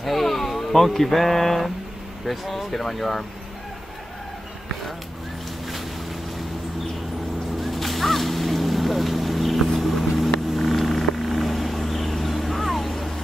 hey. Monkey van. Chris, just get him on your arm.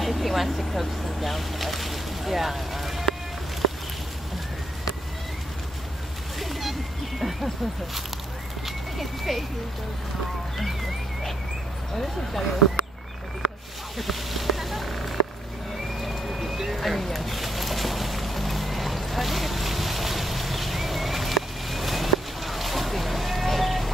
If he wants to coax them down to us. Yeah. Uh, His face is so small. Oh, this is better. I mean, yeah.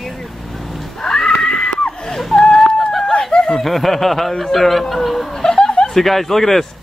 You're so, so guys, look at this.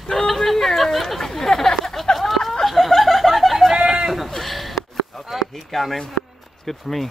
Okay, he coming. It's good for me.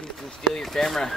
He's gonna steal your camera.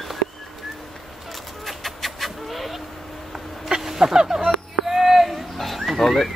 Hold it.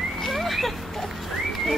he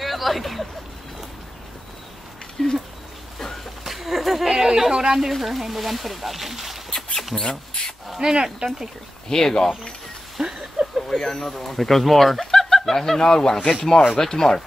was like, Anyway, hold on to her hand and then put it back in. Yeah. No, no, don't take hers. Here you go. Oh, we got another one. Here comes more. That's another one. Get some more. Get some more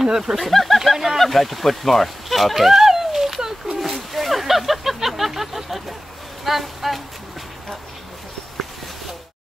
another person. Join on. Try to put more. Okay. so cool. Join on. Mom, um, mom. Um,